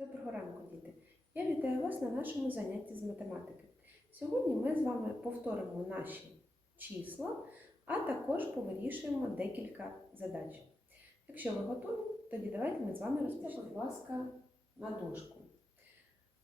Доброго ранку, діти! Я вітаю вас на нашому занятті з математики. Сьогодні ми з вами повторимо наші числа, а також повирішуємо декілька задач. Якщо ви готові, тоді давайте ми з вами розпочнемо, будь ласка, на дошку.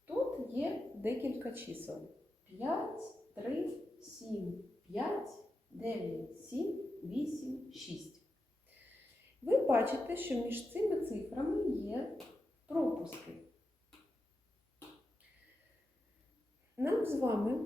Тут є декілька чисел: 5, 3, 7, 5, 9, 7, 8, 6. Ви бачите, що між цими цифрами є пропуски. Нам з вами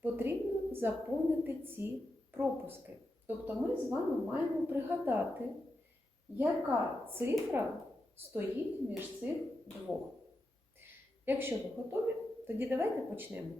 потрібно заповнити ці пропуски. Тобто ми з вами маємо пригадати, яка цифра стоїть між цих двох. Якщо ви готові, тоді давайте почнемо.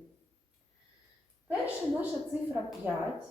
Перша наша цифра 5,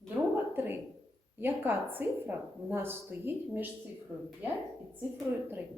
друга 3. Яка цифра в нас стоїть між цифрою 5 і цифрою 3?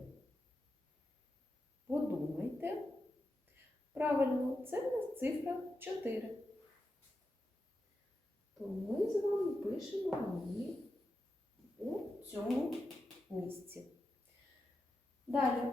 Подумайте. Правильно, це в нас цифра 4. То ми з вами пишемо її у цьому місці. Далі,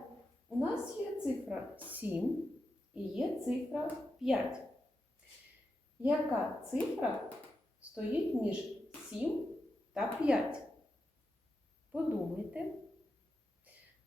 у нас є цифра 7 і є цифра 5. Яка цифра стоїть між 7 та 5? Подумайте.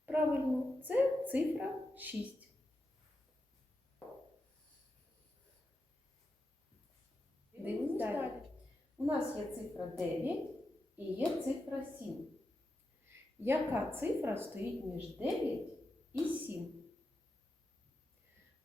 Правильно, це цифра 6. Дивимось далі. У нас є цифра 9 і є цифра 7. Яка цифра стоїть між 9 і 7?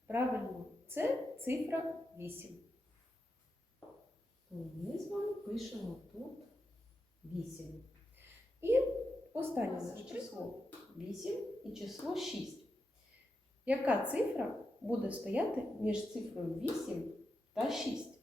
Правильно, це цифра 8. То ми з вами пишемо тут 8. І останнє наше число 8 і число 6. Яка цифра буде стояти між цифрою 8 та 6?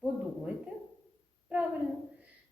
Подумайте. Правильно,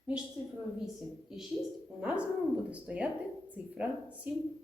між цифрою 8 і 6 у нас буде стояти цифра 7.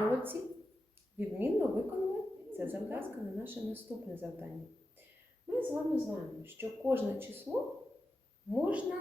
Молодці. Відмінно виконали це завдатка на наше наступне завдання. Ми з вами знаємо, що кожне число можна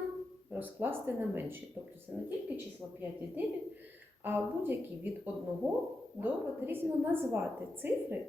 розкласти на менші. Тобто це не тільки число 5 і 9, а будь-які від 1 до потрібно назвати цифри,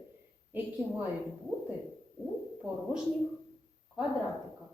які мають бути у порожніх квадратиках.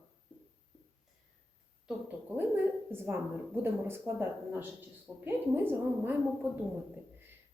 Тобто, коли ми з вами будемо розкладати наше число 5, ми з вами маємо подумати,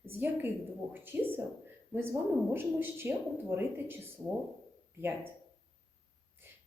з яких двох чисел ми з вами можемо ще утворити число 5.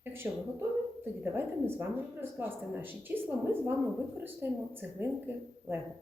Якщо ви готові, тоді давайте ми з вами розкласти наші числа, ми з вами використаємо цеглинки Лего.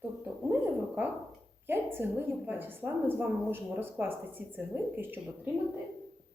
Тобто, у мене в руках 5 цеглинок, 2 числа. Ми з вами можемо розкласти ці цеглинки, щоб отримати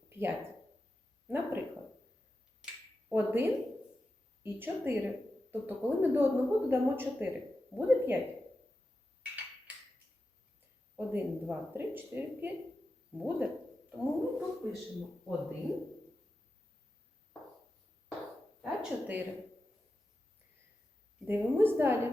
5. Наприклад, 1 і 4. Тобто, коли ми до 1 додамо 4, буде 5. 1, 2, 3, 4, 5. Буде. Тому ми тут пишемо 1 та 4. Дивимось далі.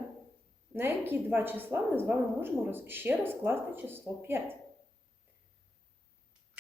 На які два числа ми з вами можемо роз- ще розкласти число 5?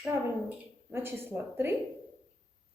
Правильно, на числа 3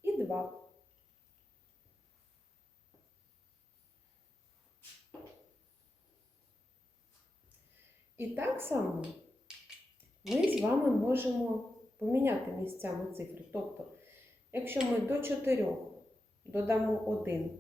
і 2. І так само ми з вами можемо поміняти місцями цифри. Тобто, якщо ми до 4 додамо 1,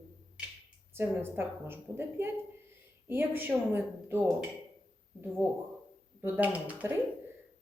це в нас також буде 5. І якщо ми до 2 додамо 3,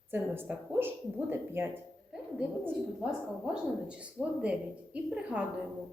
це в нас також буде 5. Тепер дивимось, будь ласка, уважно на число 9. І пригадуємо,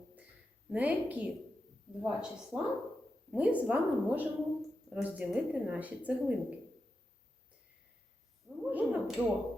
на які два числа ми з вами можемо розділити наші цеглинки. Ми можемо до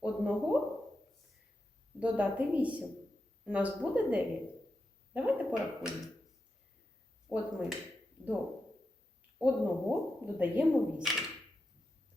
1 додати 8. У нас буде 9. Давайте порахуємо. От ми до 1 додаємо 8.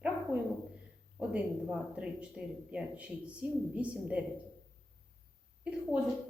Рахуємо. 1, 2, 3, 4, 5, 6, 7, 8, 9. Підходить.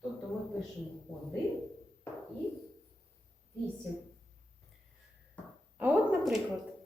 Тобто ми пишемо 1 і 8. А от, наприклад,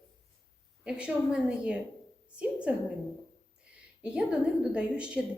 якщо в мене є 7 цеглинок, і я до них додаю ще 2,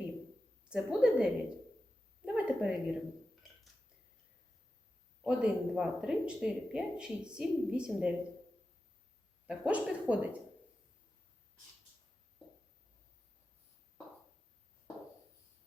це буде 9? Давайте перевіримо. 1, 2, 3, 4, 5, 6, 7, 8, 9. Також підходить.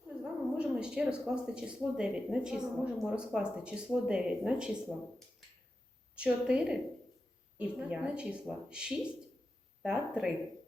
Ми з вами можемо ще розкласти число 9 на числа. Ми можемо розкласти число 9 на числа 4 і 5 на числа 6 та 3.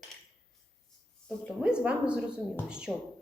Тобто ми з вами зрозуміли, що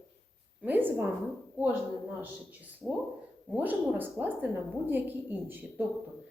ми з вами кожне наше число можемо розкласти на будь-які інші. Тобто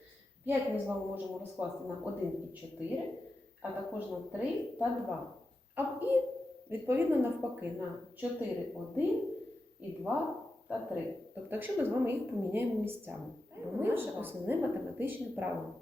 5 ми з вами можемо розкласти на 1 і 4, а також на 3 та 2. А і відповідно навпаки на 4, 1 і 2 та 3. Тобто, якщо ми з вами їх поміняємо місцями, то наше основне математичне правило.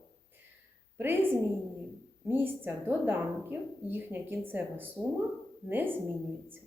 При зміні місця доданків їхня кінцева сума не змінюється.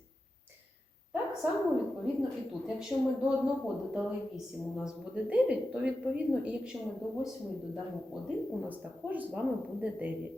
Так само, відповідно, і тут. Якщо ми до 1 додали 8, у нас буде 9, то відповідно, і якщо ми до 8 додамо 1, у нас також з вами буде 9.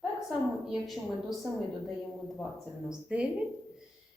Так само, якщо ми до 7 додаємо 2, це в нас 9.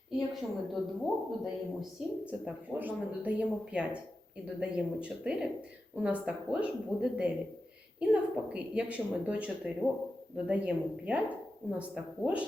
І якщо ми до 2 додаємо 7, це також ми додаємо 5 і додаємо 4, у нас також буде 9. І навпаки, якщо ми до 4 додаємо 5, у нас також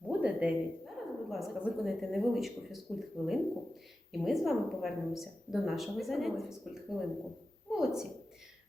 буде 9. Зараз, будь ласка, виконайте невеличку фізкульт-хвилинку, і ми з вами повернемося до нашого заняття фізкульт-хвилинку. Молодці!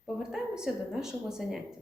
Повертаємося до нашого заняття.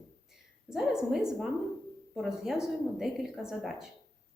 Зараз ми з вами порозв'язуємо декілька задач.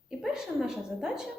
І перша наша задача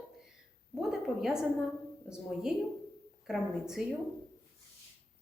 буде пов'язана з моєю крамницею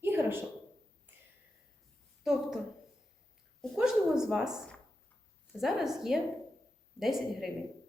іграшок. Тобто, у кожного з вас зараз є 10 гривень.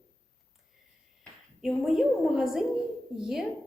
І в моєму магазині є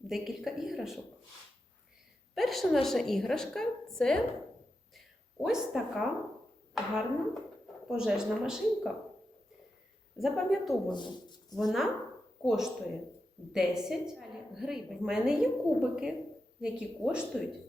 декілька іграшок. Перша наша іграшка це ось така гарна пожежна машинка. Запам'ятовуємо, вона коштує 10 гривень. В мене є кубики, які коштують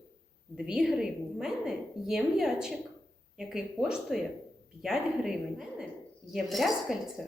2 гривні. В мене є м'ячик, який коштує 5 гривень. В мене є брязкальце,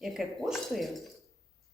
яке коштує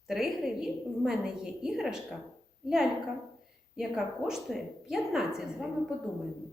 3 гривні. В мене є іграшка лялька, яка коштує 15 гривень. З вами подумаємо,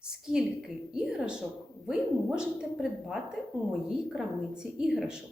скільки іграшок ви можете придбати у моїй крамниці іграшок.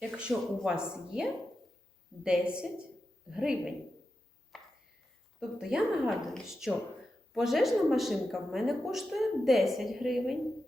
Якщо у вас є 10 гривень. Тобто я нагадую, що пожежна машинка в мене коштує 10 гривень,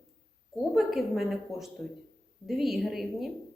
кубики в мене коштують 2 гривні,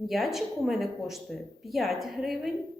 м'ячик у мене коштує 5 гривень,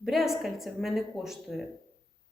брязкальце в мене коштує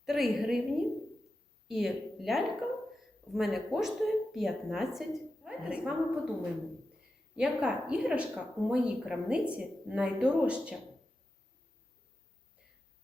3 гривні, і лялька в мене коштує 15 гривень. З вами подумаємо, яка іграшка у моїй крамниці найдорожча?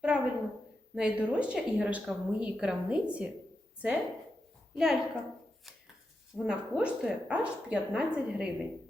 Правильно, найдорожча іграшка в моїй крамниці це лялька. Вона коштує аж 15 гривень.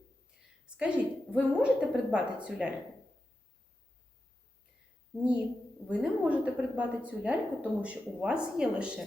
Скажіть, ви можете придбати цю ляльку? Ні, ви не можете придбати цю ляльку, тому що у вас є лише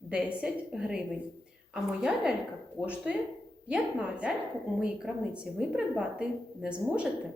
10 гривень. А моя лялька коштує 15 ляльку у моїй крамниці ви придбати не зможете.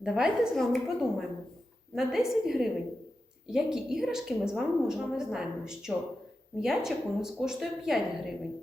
Давайте з вами подумаємо. На 10 гривень, які іграшки ми з вами можемо. Ми знаємо, що м'ячик у нас коштує 5 гривень.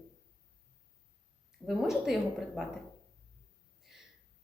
Ви можете його придбати?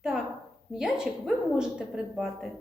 Так, м'ячик ви можете придбати.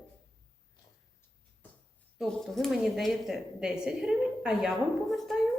Тобто ви мені даєте 10 гривень, а я вам повертаю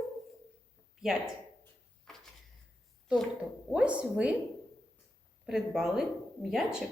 5. Тобто, ось ви придбали м'ячик.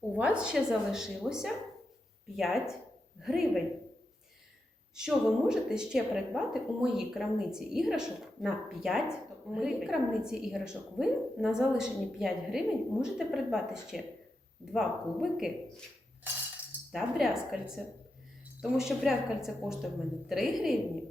У вас ще залишилося 5 гривень. Що ви можете ще придбати у моїй крамниці іграшок на 5 У моїй крамниці іграшок ви на залишені 5 гривень можете придбати ще 2 кубики та брязкальце. Тому що брязкальце коштує в мене 3 гривні,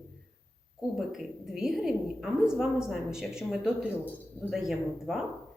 кубики 2 гривні, а ми з вами знаємо, що якщо ми до 3 додаємо 2,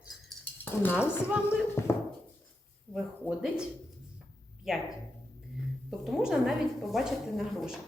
у нас з вами виходить 5. Тобто можна навіть побачити на грошах.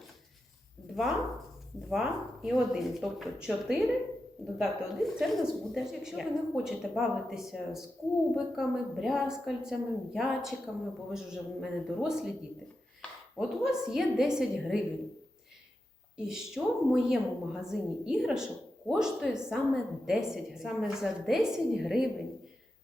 2, 2 і 1. Тобто 4 додати 1 це в нас буде. Якщо ви не хочете бавитися з кубиками, брязкальцями, м'ячиками, бо ви ж вже в мене дорослі діти. От у вас є 10 гривень. І що в моєму магазині іграшок коштує саме 10 гривень? Саме за 10 гривень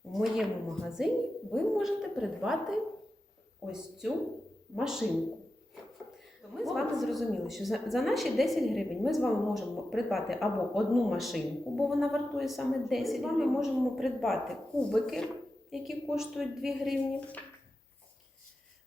в моєму магазині ви можете придбати ось цю машинку. То ми з вами зрозуміли, що за, за наші 10 гривень ми з вами можемо придбати або одну машинку, бо вона вартує саме 10 Ми з вами можемо придбати кубики, які коштують 2 гривні.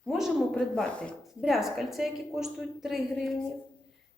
Можемо придбати брязкальця, які коштують 3 гривні.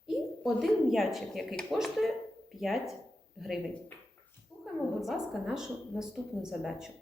І один м'ячик, який коштує 5 гривень. Слухаємо, будь ласка, нашу наступну задачу.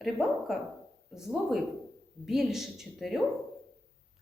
Рибалка зловив більше чотирьох,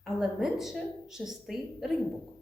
але менше шести рибок.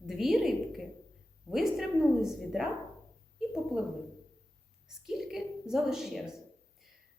Дві рибки вистрибнули з відра і попливли. Скільки залишилось?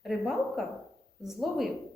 Рибалка зловив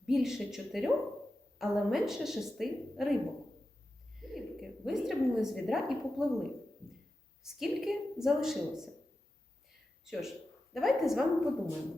більше чотирьох, але менше шести рибок. Рибки вистрибнули з відра і попливли. Скільки залишилося? Що ж, давайте з вами подумаємо.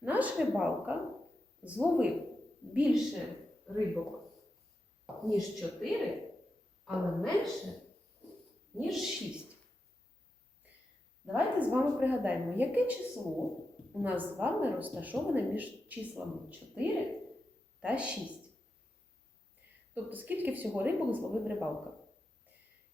Наш рибалка зловив більше рибок, ніж 4, але менше, ніж 6. Давайте з вами пригадаємо, яке число у нас з вами розташоване між числами 4 та 6. Тобто, скільки всього рибок зловив рибалка?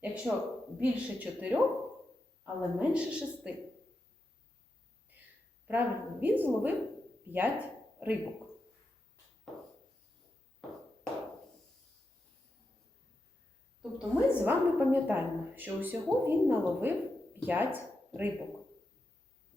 Якщо більше 4, але менше 6. Правильно, він зловив 5 рибок. Тобто ми з вами пам'ятаємо, що усього він наловив 5 рибок.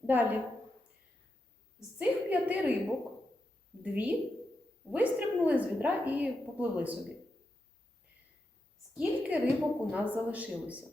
Далі. З цих 5 рибок дві вистрибнули з відра і попливли собі. Скільки рибок у нас залишилося?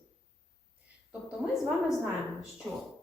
Тобто ми з вами знаємо, що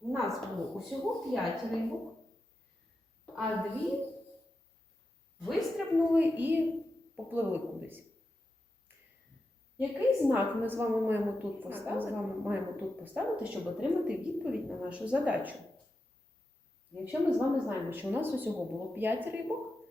у нас було усього 5 рибок, а дві вистрибнули і попливли кудись. Який знак ми з вами маємо тут поставити? Ми з вами маємо тут поставити, щоб отримати відповідь на нашу задачу. Якщо ми з вами знаємо, що у нас усього було 5 рибок,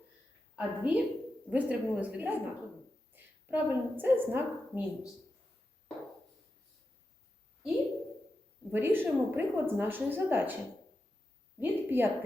а дві вистрибнули з відра. Правильно, це знак мінус. І вирішуємо приклад з нашої задачі. Від 5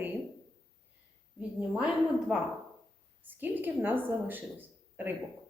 віднімаємо 2. Скільки в нас залишилось рибок?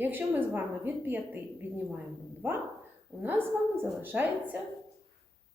Якщо ми з вами від 5 віднімаємо 2, у нас з вами залишається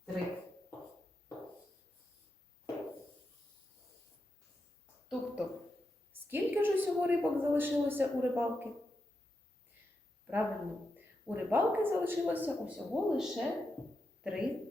3. Тобто, скільки ж усього рибок залишилося у рибалки? Правильно, у рибалки залишилося усього лише 3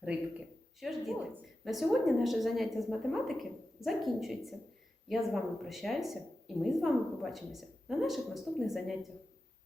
рибки. Що ж, діти, на сьогодні наше заняття з математики закінчується. Я з вами прощаюся, і ми з вами побачимося на наших наступних заняттях.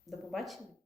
До побачення!